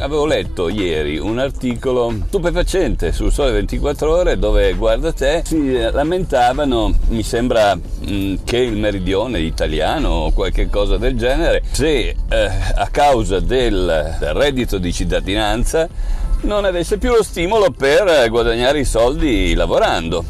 avevo letto ieri un articolo stupefacente sul Sole 24 Ore dove, guarda te, si lamentavano, mi sembra mh, che il meridione italiano o qualche cosa del genere, se eh, a causa del reddito di cittadinanza non avesse più lo stimolo per guadagnare i soldi lavorando.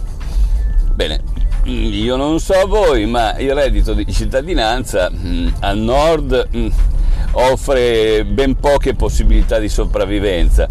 Bene, io non so voi, ma il reddito di cittadinanza mh, al nord mh, offre ben poche possibilità di sopravvivenza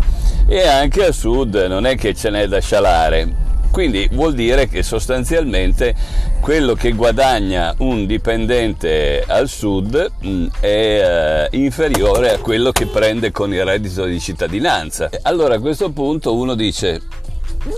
e anche al sud non è che ce n'è da scialare. Quindi vuol dire che sostanzialmente quello che guadagna un dipendente al sud mh, è uh, inferiore a quello che prende con il reddito di cittadinanza. Allora a questo punto uno dice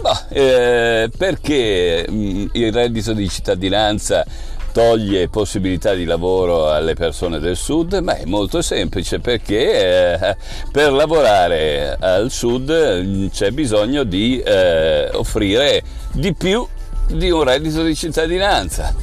Bah, eh, perché mh, il reddito di cittadinanza toglie possibilità di lavoro alle persone del sud? Ma è molto semplice perché eh, per lavorare al sud c'è bisogno di eh, offrire di più di un reddito di cittadinanza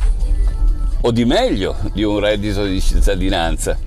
o di meglio di un reddito di cittadinanza.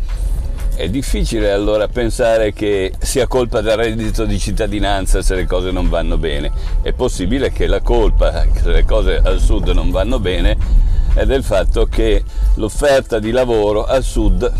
È difficile allora pensare che sia colpa del reddito di cittadinanza se le cose non vanno bene. È possibile che la colpa se le cose al sud non vanno bene è del fatto che l'offerta di lavoro al sud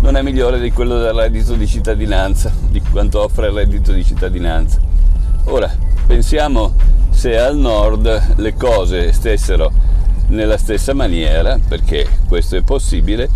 non è migliore di quello del reddito di cittadinanza, di quanto offre il reddito di cittadinanza. Ora, pensiamo se al nord le cose stessero nella stessa maniera, perché questo è possibile,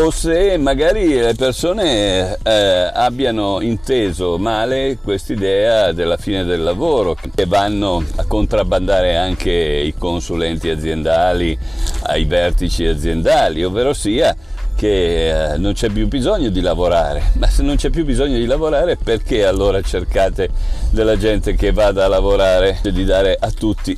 o se magari le persone eh, abbiano inteso male quest'idea della fine del lavoro e vanno a contrabbandare anche i consulenti aziendali ai vertici aziendali, ovvero sia che eh, non c'è più bisogno di lavorare, ma se non c'è più bisogno di lavorare perché allora cercate della gente che vada a lavorare e di dare a tutti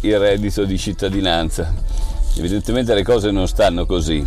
il reddito di cittadinanza? Evidentemente le cose non stanno così,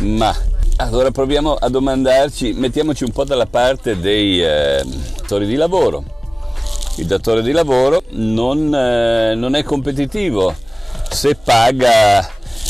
ma allora proviamo a domandarci, mettiamoci un po' dalla parte dei eh, datori di lavoro. Il datore di lavoro non, eh, non è competitivo se paga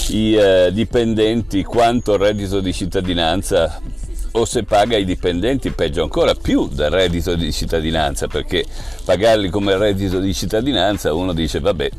i eh, dipendenti quanto reddito di cittadinanza o se paga i dipendenti peggio ancora più del reddito di cittadinanza perché pagarli come reddito di cittadinanza uno dice vabbè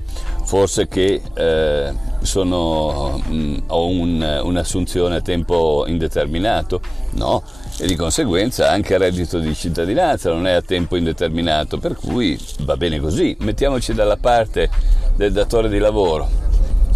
forse che eh, sono, mh, ho un, un'assunzione a tempo indeterminato. No e di conseguenza anche il reddito di cittadinanza non è a tempo indeterminato per cui va bene così. Mettiamoci dalla parte del datore di lavoro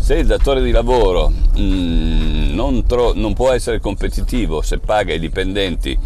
se il datore di lavoro mh, mm, non, tro- non, può essere competitivo se paga i dipendenti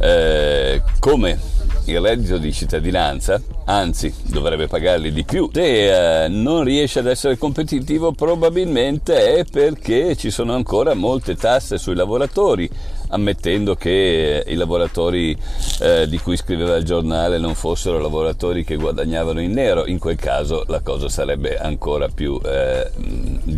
eh, come il reddito di cittadinanza, anzi dovrebbe pagarli di più, se eh, non riesce ad essere competitivo probabilmente è perché ci sono ancora molte tasse sui lavoratori, ammettendo che i lavoratori eh, di cui scriveva il giornale non fossero lavoratori che guadagnavano in nero, in quel caso la cosa sarebbe ancora più eh,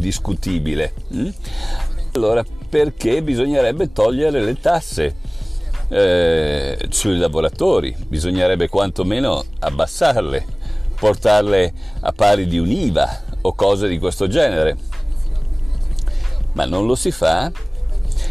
discutibile. Mm? Allora perché bisognerebbe togliere le tasse? eh, sui lavoratori, bisognerebbe quantomeno abbassarle, portarle a pari di un IVA o cose di questo genere. Ma non lo si fa.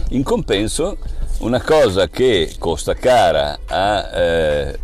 In compenso, una cosa che costa cara a, eh,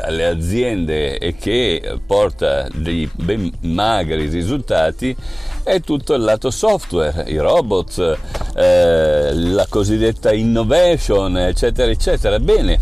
alle aziende e che porta dei ben magri risultati è tutto il lato software, i robot, eh, la cosiddetta innovation, eccetera, eccetera. Bene,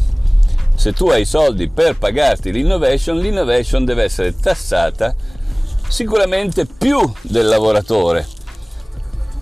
se tu hai soldi per pagarti l'innovation, l'innovation deve essere tassata sicuramente più del lavoratore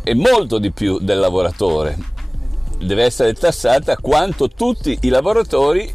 e molto di più del lavoratore. Deve essere tassata quanto tutti i lavoratori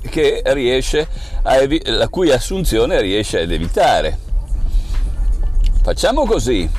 evi- la cui assunzione riesce ad evitare. Facciamo così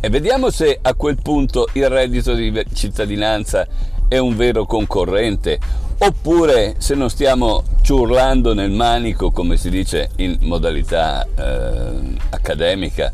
e vediamo se a quel punto il reddito di cittadinanza è un vero concorrente oppure se non stiamo ciurlando nel manico, come si dice in modalità eh, accademica,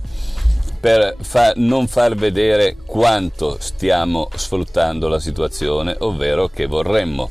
per fa- non far vedere quanto stiamo sfruttando la situazione, ovvero che vorremmo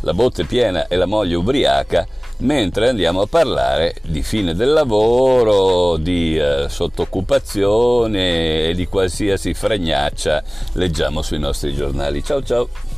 la botte piena e la moglie ubriaca mentre andiamo a parlare di fine del lavoro, di eh, sottoccupazione e di qualsiasi fregnaccia leggiamo sui nostri giornali. Ciao ciao!